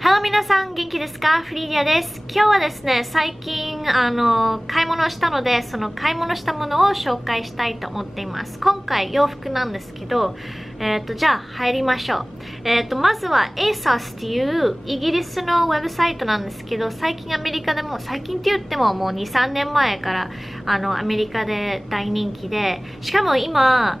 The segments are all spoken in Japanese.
Hello 皆さん元気ですか？フリーディアです。今日はですね最近あの買い物をしたのでその買い物したものを紹介したいと思っています。今回洋服なんですけどえっ、ー、とじゃあ入りましょう。えっ、ー、とまずは ASOS っていうイギリスのウェブサイトなんですけど最近アメリカでも最近って言ってももう23年前からあのアメリカで大人気でしかも今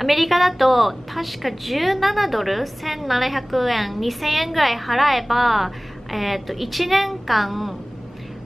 アメリカだと確か17ドル1700円2000円ぐらい払えば、えー、と1年間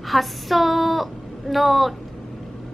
発送の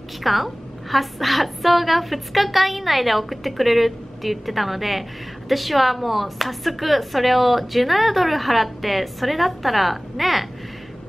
期間 発送が2日間以内で送ってくれるって言ってたので私はもう早速それを17ドル払ってそれだったらね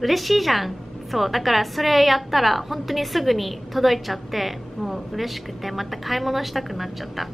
嬉しいじゃん。そうだからそれやったら本当にすぐに届いちゃってもう嬉しくてまた買い物したくなっちゃった。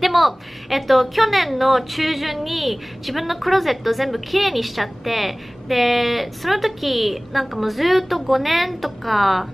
でも、えっと、去年の中旬に自分のクローゼット全部きれいにしちゃって、で、その時、なんかもうずっと5年とか、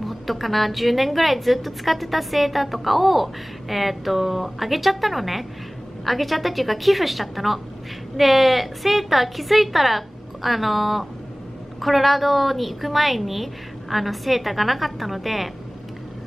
もっとかな、10年ぐらいずっと使ってたセーターとかを、えっと、あげちゃったのね。あげちゃったっていうか寄付しちゃったの。で、セーター気づいたら、あの、コロラドに行く前に、あの、セーターがなかったので、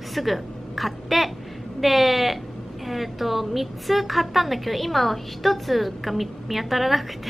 すぐ買って、で、え、ー、と3つ買ったんだけど今は1つが見当たらなくて。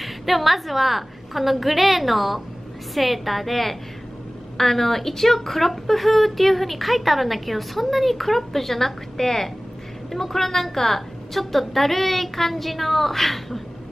でもまずはこのグレーのセーターであの一応クロップ風っていう風に書いてあるんだけどそんなにクロップじゃなくてでもこれなんかちょっとだるい感じの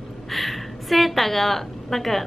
セーターがなんか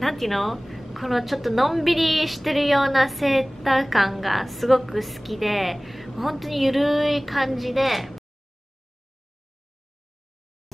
なんていうの？このちょっとのんびりしてるようなセーター感がすごく好きで本当にゆるい感じで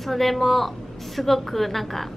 それもすごくなんか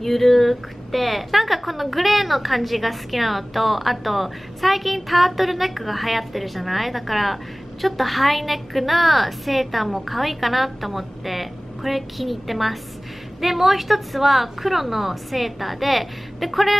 ゆるくてなんかこのグレーの感じが好きなのとあと最近タートルネックが流行ってるじゃない？だからちょっとハイネックなセーターも可愛いかなと思ってこれ気に入ってます。でもう一つは黒のセーターででこれ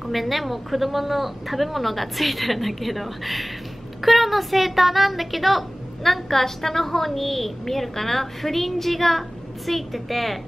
ごめんねもう子供の食べ物がついてるんだけどのセーターなんだけどなんか下の方に見えるかな？フリンジがついてて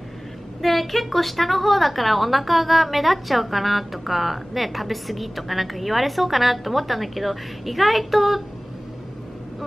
で結構下の方だからお腹が目立っちゃうかなとかね食べ過ぎとかなんか言われそうかなと思ったんだけど意外と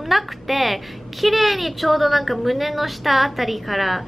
なくて綺麗にちょうどなんか胸の下あたりから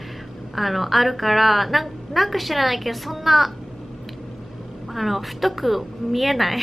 あのあるからなんか知らないけどそんなあの太く見えない。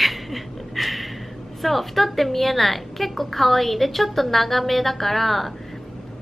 そう太って見えない。結構可愛い。でちょっと長めだから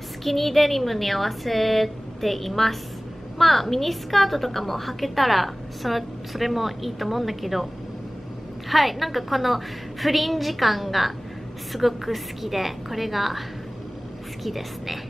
スキニーデニムに合わせています。まあミニスカートとかも履けたらそれそれもいいと思うんだけど。はいなんかこのフリンジ感がすごく好きでこれが好きですね。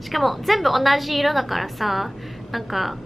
しかも全部同じ色だからさなんか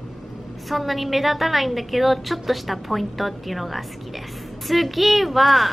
そんなに目立たないんだけどちょっとしたポイントっていうのが好きです。次は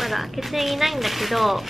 まだ開けていないんだけど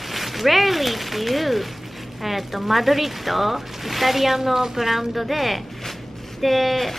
Rarely っていう、えーと、マドリッドイタリアのブランドでで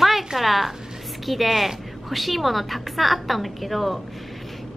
前から好きで欲しいものたくさんあったんだけど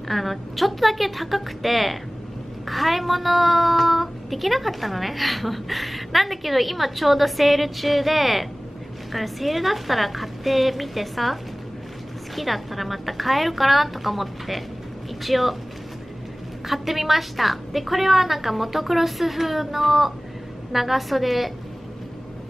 あのちょっとだけ高くて買い物できなかったのね。なんだけど今ちょうどセール中でだからセールだったら買ってみてさ好きだったらまた買えるかなとか思って一応買ってみました。でこれはなんかモトクロス風の長袖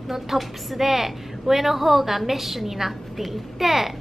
のトップスで上の方がメッシュになっていて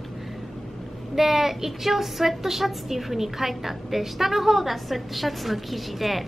で一応スウェットシャツっていう風に書いてあって下の方がスウェットシャツの生地で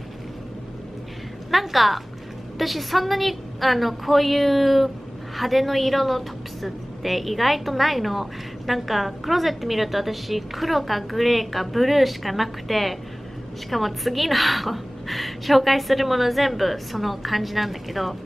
なんか私そんなにあのこういう派手の色のトップスって意外とないの。なんかクローゼット見ると私黒かグレーかブルーしかなくてしかも次の 紹介するもの全部その感じなんだけど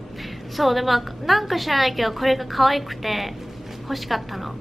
そうでもなんか知らないけどこれが可愛くて欲しかったの。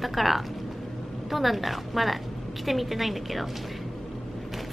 だからどうなんだろう。まだ着てみてないんだけど。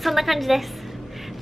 そんな感じです。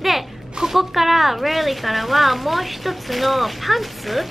でここから Rarely からはもう一つのパンツ？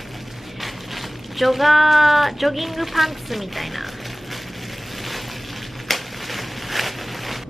ジョガージョギングパンツみたいな。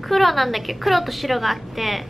黒なんだけど黒と白があって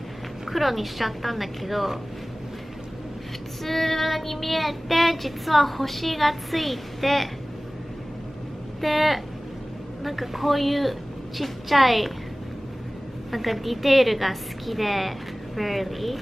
黒にしちゃったんだけど普通に見えて実は星がついてでなんかこういうちっちゃいなんかディテールが好きで really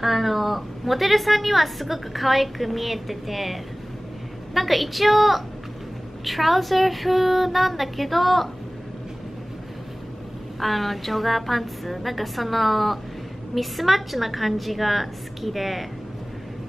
あのモデルさんにはすごく可愛く見えててなんか一応トラウザー風なんだけどあのジョガーパンツなんかそのミスマッチな感じが好きで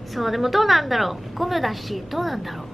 そうでもどうなんだろうゴムだしどうなんだろう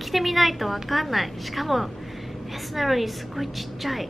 着てみないとわかんない。しかも S なのにすごいちっちゃい。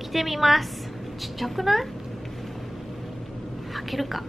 着てみます。ちっちゃくない？履けるか？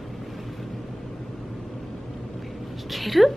いける？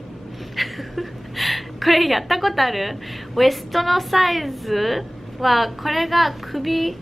これやったことある？ウエストのサイズはこれが首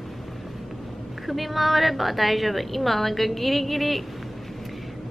首回れば大丈夫。今なんかギリギリ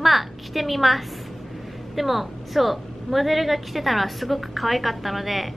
まあ着てみます。でもそうモデルが着てたのはすごく可愛かったので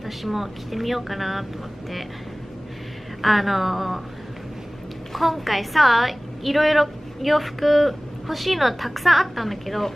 私も着てみようかなと思って。あのー、今回さいろいろ洋服欲しいのたくさんあったんだけど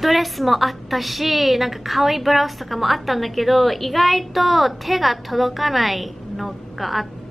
ドレスもあったしなんか可愛いブラウスとかもあったんだけど意外と手が届かないのがあって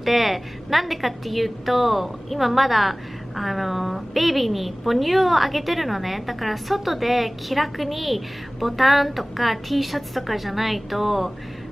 なんでかっていうと今まだあのベイビーに母乳をあげてるのね。だから外で気楽にボタンとか T シャツとかじゃないと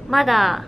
まだ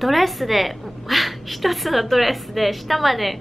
ドレスで 一つのドレスで下まで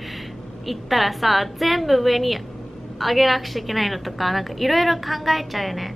行ったらさ全部上に上げなくちゃいけないのとかなんかいろいろ考えちゃうよね。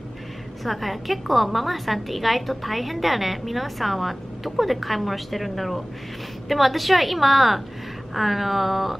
そうだから結構ママさんって意外と大変だよね。皆さんはどこで買い物してるんだろう。でも私は今あの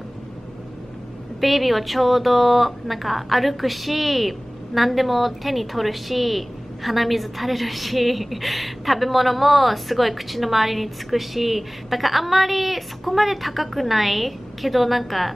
ベイビーをちょうどなんか歩くし何でも手に取るし鼻水垂れるし 食べ物もすごい口の周りにつくしだからあんまりそこまで高くないけどなんか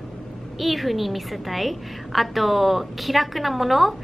いい風に見せたい。あと気楽なもの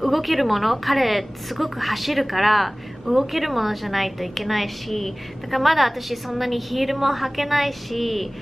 動けるもの彼すごく走るから動けるものじゃないといけないしだからまだ私そんなにヒールも履けないし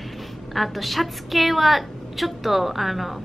あとシャツ系はちょっとあの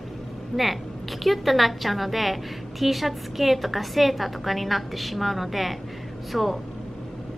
ねキュキュッとなっちゃうので T シャツ系とかセーターとかになってしまうのでそう。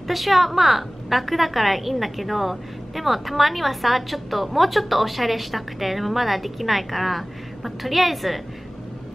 私はまあ楽だからいいんだけどでもたまにはさちょっともうちょっとおしゃれしたくてでもまだできないから、まあ、とりあえず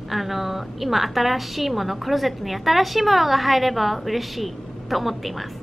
あの今新しいものクローゼットに新しいものが入れば嬉しいと思っています。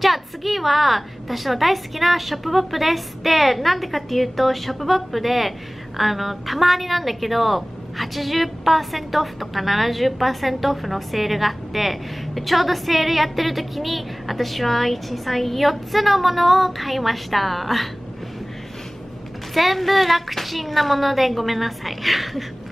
じゃあ次は私の大好きなショップボップです。でなんでかっていうとショップボップであのたまになんだけど80%オフとか70%オフのセールがあってちょうどセールやってる時に私は1234つのものを買いました。全部楽ちんなものでごめんなさい。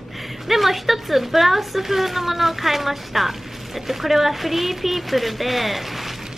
でも一つブラウス風のものを買いました。えっとこれはフリーピープルで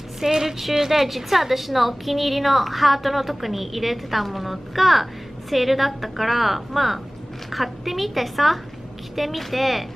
セール中で実は私のお気に入りのハートのとこに入れてたものがセールだったからまあ買ってみてさ着てみて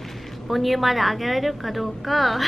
母乳まであげられるかどうか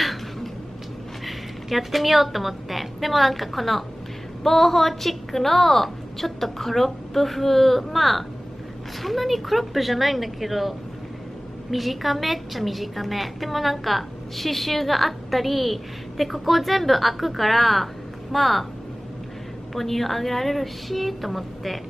やってみようと思って。でもなんかこの防法チックのちょっとクロップ風まあそんなにクロップじゃないんだけど短めっちゃ短め。でもなんか刺繍があったりでここ全部開くからまあ母乳あげられるしと思って。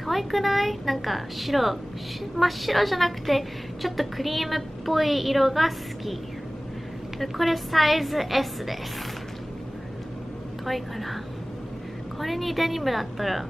可愛くない？なんか白真っ白じゃなくてちょっとクリームっぽい色が好き。これサイズ S です。可愛いかな？これにデニムだったら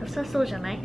良さそうじゃない？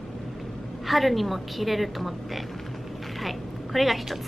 春にも着れると思って。はい。これが一つ。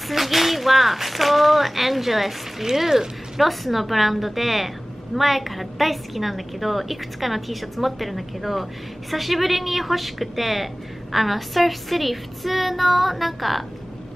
次は Soul Angeles っていうロスのブランドで前から大好きなんだけどいくつかの T シャツ持ってるんだけど久しぶりに欲しくてあの Surf City 普通のなんか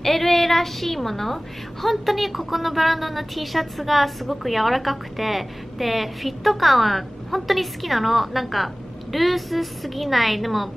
LA らしいもの本当にここのブランドの T シャツがすごく柔らかくてでフィット感は本当に好きなの。なんかルースすぎないでも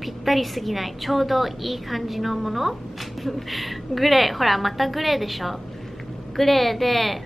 ぴったりすぎないちょうどいい感じのもの。グレーほらまたグレーでしょ？グレーで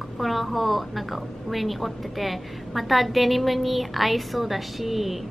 ここの方なんか上に折っててまたデニムに合いそうだし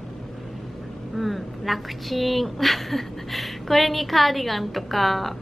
うん楽ちん。これにカーディガンとか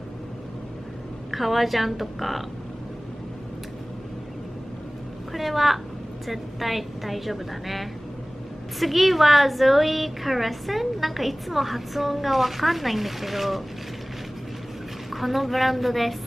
革ジャンとか。これは絶対大丈夫だね。次はゾイ・カラセンなんかいつも発音がわかんないんだけど。このブランドです。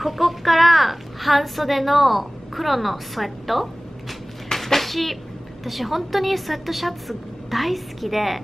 ここから半袖の黒のスウェット。私私本当にスウェットシャツ大好きで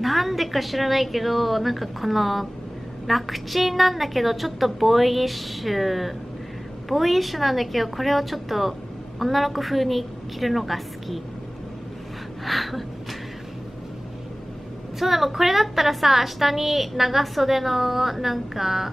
なんでか知らないけどなんかこの楽ちんなんだけどちょっとボーイッシュ。ボーイッシュなんだけどこれをちょっと女の子風に着るのが好き。そうでもこれだったらさ下に長袖のなんか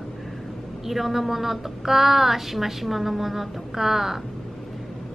色のものとかしましまのものとか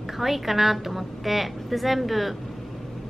可愛いかなと思って全部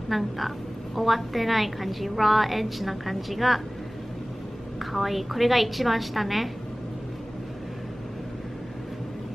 なんか終わってない感じラーエッジな感じが可愛い。これが一番下ね。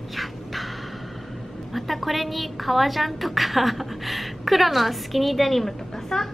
やったまたこれに革ジャンとか 黒のスキニーデニムとかさ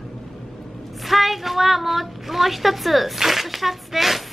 最後はもうもう一つセットシャツです。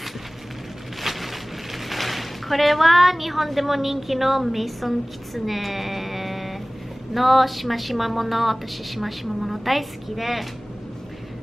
これは日本でも人気のメイソンキツネのしましまもの私しましまもの大好きで。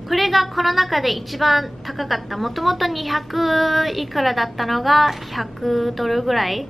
これがこの中で一番高かった。もともと200いくらだったのが100ドルぐらい。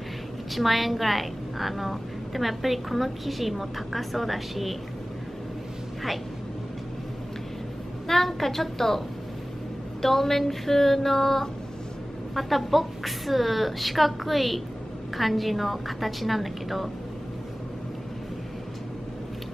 1万円ぐらい。あのでもやっぱりこの生地も高そうだし。はい。なんかちょっとドーメン風のまたボックス四角い感じの形なんだけど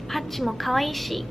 パッチも可愛いし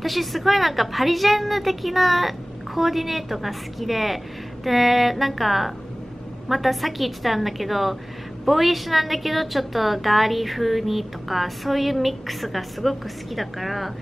私すごいなんかパリジェンヌ的なコーディネートが好きででなんかまたさっき言ってたんだけどボーイッシュなんだけどちょっとガーリー風にとかそういうミックスがすごく好きだから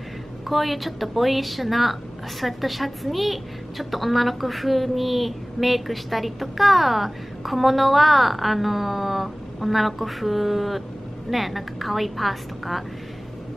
こういうちょっとボイッシュなスウェットシャツにちょっと女の子風にメイクしたりとか小物はあの女の子風ねなんか可愛いパースとか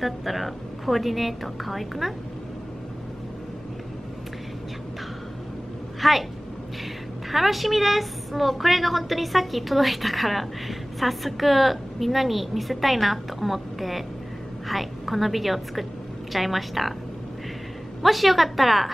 だったらコーディネート可愛くない？やったはい。楽しみです。もうこれが本当にさっき届いたから早速みんなに見せたいなと思ってはいこのビデオを作ってちゃいました。もしよかったら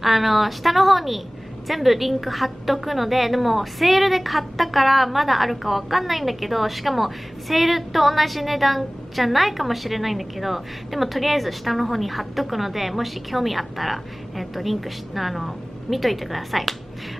あの下の方に全部リンク貼っとくのででもセールで買ったからまだあるかわかんないんだけどしかもセールと同じ値段じゃないかもしれないんだけどでもとりあえず下の方に貼っとくのでもし興味あったら、えっ、ー、とリンクしあの見といてください。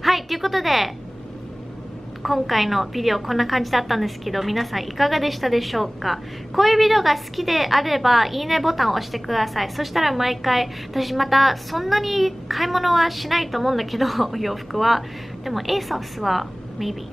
はいということで今回のビデオこんな感じだったんですけど皆さんいかがでしたでしょうか？こういうビデオが好きであればいいねボタンを押してください。そしたら毎回私またそんなに買い物はしないと思うんだけど お洋服は。でも ASOS は maybe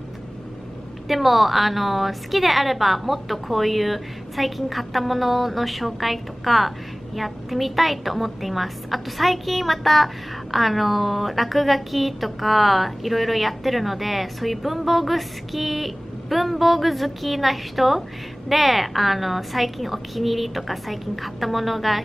でもあの好きであればもっとこういう最近買ったものの紹介とかやってみたいと思っています。あと最近またあの落書きとかいろいろやってるのでそういう文房具好き文房具好きな人であの最近お気に入りとか最近買ったものが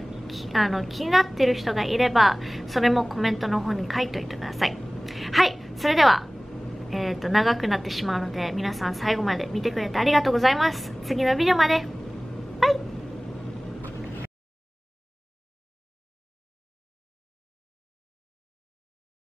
あの気になってる人がいればそれもコメントの方に書いといてください。はいそれではえーと長くなってしまうので皆さん最後まで見てくれてありがとうございます。次のビデオまで。